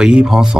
ปีพศ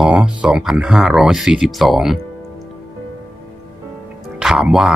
2542 ถามว่า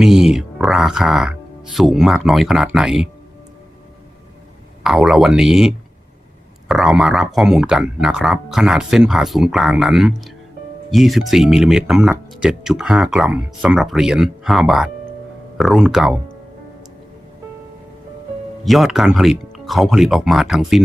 มีราคาสูงมากน้อยขนาดไหน เอาละวันนี้ เรามารับข้อมูลกันนะครับ ขนาดเส้นผ่าศูนย์กลางนั้น 24มิลลิเมตรน้ำหนัก 7.5 กรัมสำหรับเหรียญ 5 บาท รุ่นเก่า ยอดการผลิตเขาผลิตออกมาทั้งสิ้น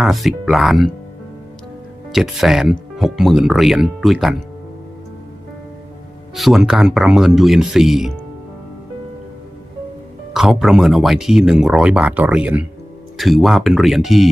50 ล้าน 760,000 เหรียญด้วยกัน ส่วนการประเมิน UNC เขาประเมินเอาไว้ที่ 100 บาทต่อเหรียญ ถือว่าเป็นเหรียญที่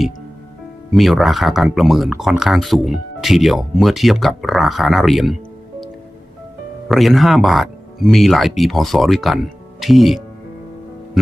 มีราคาการประเมินค่อนข้างสูง ทีเดียวเมื่อเทียบกับราคาหน้าเหรียญ เหรียญ 5 บาทมีหลายปีพศด้วยกัน ที่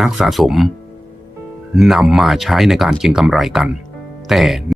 นักสะสมนำมาใช้ในการเก็งกำไรกัน แต่